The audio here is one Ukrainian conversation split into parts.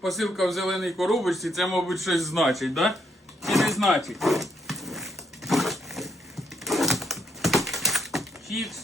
посилка в зеленій коробочці, це, мабуть, щось значить, да? Чи не значить? Фікс.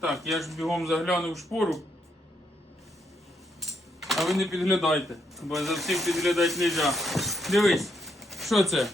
Так, я ж бігом заглянув шпору. А ви не підглядайте, бо за всім підглядати не можна. Дивись, що це?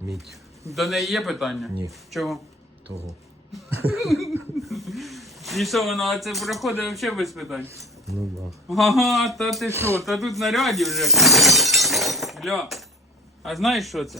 Мідь. До неї є питання? Ні. Чого? Того. І що вона оце проходить взагалі без питань? Ну да. Ага, та ти що, та тут наряді вже. Гля. А знаєш що це?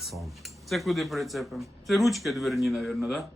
Сам. Це куди прицепимо? Це ручки дверні, мабуть, да?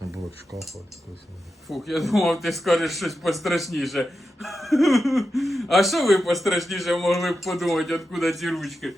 Не було шкафа якогось. Фух, я думав, ти скажеш щось пострашніше. А що ви пострашніше могли б подумати, откуда ці ручки?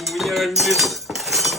У мене аж блін,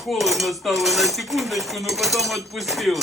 холодно стало на секундочку, но потім відпустило.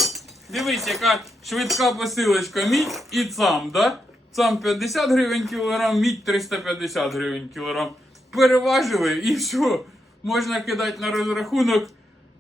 Дивись, яка швидка посилочка. Мідь і цам, да? Цам 50 гривень кілограм, мідь 350 гривень кілограм. Переважили і все. Можна кидати на розрахунок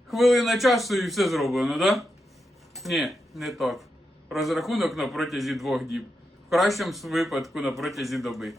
хвилина часу і все зроблено, да? Ні, не так. Розрахунок на протязі двох діб. В кращому випадку на протязі доби.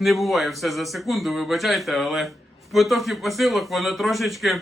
Не буває все за секунду, вибачайте, але в потокі посилок воно трошечки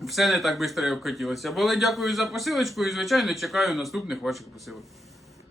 все не так швидко, як хотілося. Але дякую за посилочку і, звичайно, чекаю наступних ваших посилок.